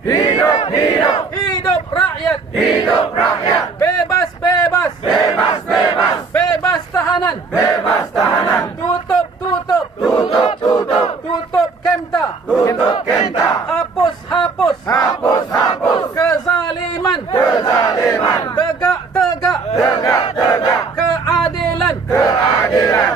Hidup, hidup, Hidup rakyat. hidup rakyat. Bebas, bebas. Bebas, bebas, Bebas tahanan. bebas tahanan. Tutup, tutup. Tutup, tutup, Tutup Kemta. tutup kenta. Hapus, hapus. Hapus, hapus, Kezaliman. kezaliman. Tegak, tegak. Tegak, tegak, Keadilan. keadilan.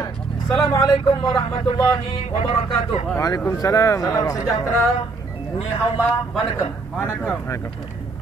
Assalamualaikum warahmatullahi wabarakatuh. Waalaikumsalam. Salam sejahtera. Ni hauma wanakum. Waalaikumsalam.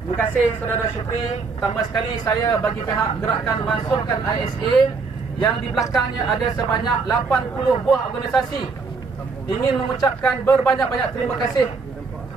Terima kasih saudara Syukri. Pertama sekali saya bagi pihak gerakan mansuhkan ISA yang di belakangnya ada sebanyak 80 buah organisasi ingin mengucapkan berbanyak-banyak terima kasih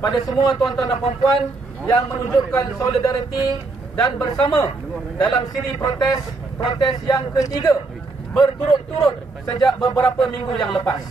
kepada semua tuan-tuan dan puan-puan yang menunjukkan solidariti dan bersama dalam siri protes protes yang ketiga berturut-turut sejak beberapa minggu yang lepas.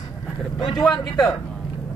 Tujuan kita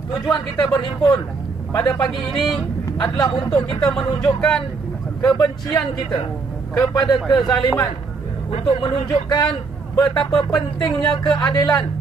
tujuan kita berhimpun pada pagi ini adalah untuk kita menunjukkan kebencian kita kepada kezaliman. Untuk menunjukkan betapa pentingnya keadilan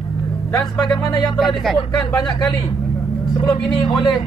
dan sebagaimana yang telah disebutkan banyak kali sebelum ini oleh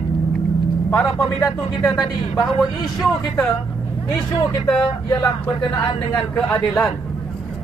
para pemidatu kita tadi bahawa isu kita isu kita ialah berkenaan dengan keadilan.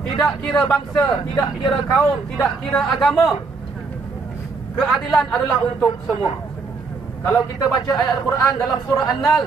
Tidak kira bangsa tidak kira kaum tidak kira agama. Keadilan adalah untuk semua kalau kita baca ayat al-Quran dalam surah An-Nal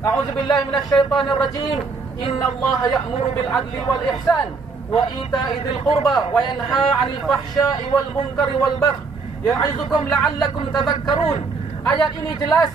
a'udzubillahi minasyaitonirrajim innallaha ya'muru bil adli wal ihsan wa ita'i dzil qurba wa yanha 'anil fahsya'i wal munkari wal baghi ya'izukum la'allakum tadhakkarun. Ayat ini jelas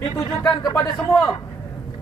ditujukan kepada semua.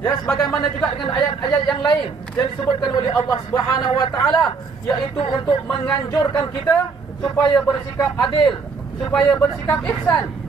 Ya sebagaimana juga dengan ayat-ayat yang lain yang disebutkan oleh Allah Subhanahu wa taala iaitu untuk menganjurkan kita supaya bersikap adil, supaya bersikap ihsan.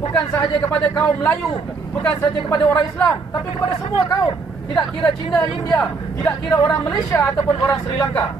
Bukan sahaja kepada kaum Melayu, bukan sahaja kepada orang Islam, tapi kepada semua kaum. Tidak kira Cina, India, tidak kira orang Malaysia ataupun orang Sri Lanka.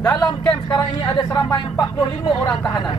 Dalam kamp sekarang ini ada seramai 45 orang tahanan.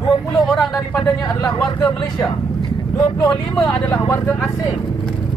20 orang daripadanya adalah warga Malaysia. 25 adalah warga asing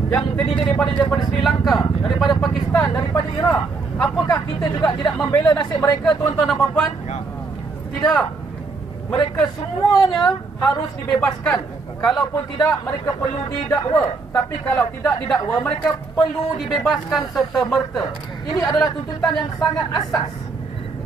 yang terdiri daripada daripada Sri Lanka, daripada Pakistan, daripada Iraq. Apakah kita juga tidak membela nasib mereka tuan-tuan dan puan-puan? Tidak. Mereka semuanya harus dibebaskan. Kalaupun tidak, mereka perlu didakwa. Tapi kalau tidak didakwa, mereka perlu dibebaskan serta-merta. Ini adalah tuntutan yang sangat asas.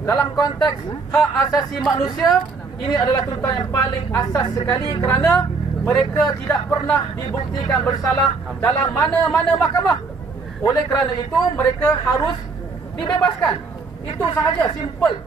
Dalam konteks hak asasi manusia, ini adalah tuntutan yang paling asas sekali kerana mereka tidak pernah dibuktikan bersalah dalam mana-mana mahkamah. Oleh kerana itu, mereka harus dibebaskan. Itu sahaja, simple.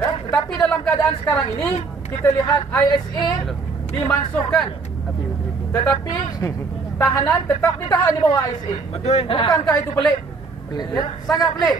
Eh, tetapi dalam keadaan sekarang ini, kita lihat ISA dimansuhkan. Tetapi tahanan tetap ditahan di bawah ISA. Betul. Bukankah itu pelik? Ya, sangat pelik.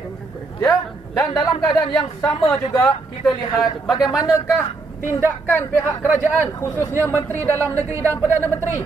Ya, dan dalam keadaan yang sama juga kita lihat bagaimanakah tindakan pihak kerajaan khususnya Menteri Dalam Negeri dan Perdana Menteri.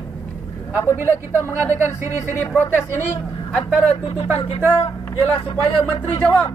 Apabila kita mengadakan siri-siri protes ini, antara tuntutan kita ialah supaya Menteri jawab,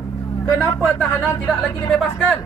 kenapa tahanan tidak lagi dibebaskan?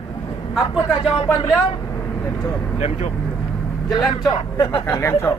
Apakah jawapan beliau? Lem cop. Jelam cok. Makan lem cop.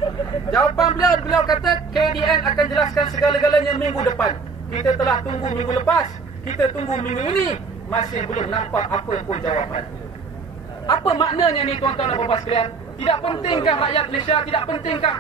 Jawapan beliau, beliau kata KDN akan jelaskan segala-galanya minggu depan. Kita telah tunggu minggu lepas. Kita tunggu minggu ini. Masih belum nampak apa pun jawapan. Apa maknanya ni tuan-tuan dan puan sekalian? Tidak pentingkah rakyat Malaysia? Tidak pentingkah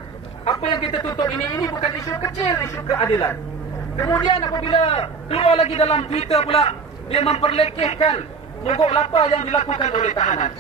apa yang kita tuntut ini? Ini bukan isu kecil, isu keadilan. Kemudian apabila keluar lagi dalam Twitter pula, dia memperlekehkan mogok lapar yang dilakukan oleh tahanan.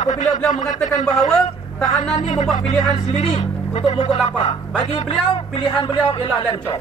Apabila beliau mengatakan bahawa tahanan ni membuat pilihan sendiri untuk mogok lapar. Bagi beliau, pilihan beliau ialah lamb chop.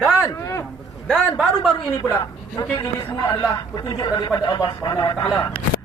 Dan dan baru-baru ini pula mungkin ini semua adalah petunjuk daripada Allah Subhanahu Wa Taala